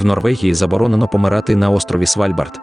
В Норвегії заборонено помирати на острові Свальбард.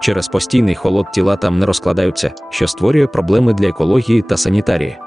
Через постійний холод тіла там не розкладаються, що створює проблеми для екології та санітарії.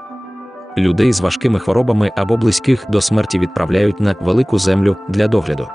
Людей з важкими хворобами або близьких до смерті відправляють на велику землю для догляду.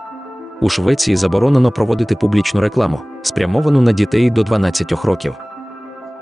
У Швеції заборонено проводити публічну рекламу, спрямовану на дітей до 12 років.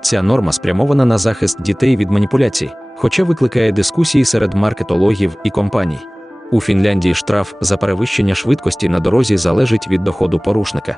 Ця норма спрямована на захист дітей від маніпуляцій, хоча викликає дискусії серед маркетологів і компаній. У Фінляндії штраф за перевищення швидкості на дорозі залежить від доходу порушника.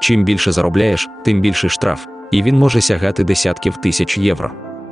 Чим більше заробляєш, тим більший штраф, і він може сягати десятків тисяч євро.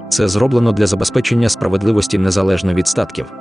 Це зроблено для забезпечення справедливості незалежно від статків.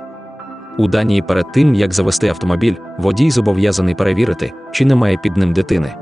У Данії перед тим, як завести автомобіль, водій зобов'язаний перевірити, чи немає під ним дитини.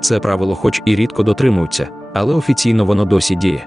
Це правило, хоч і рідко дотримуються, але офіційно воно досі діє.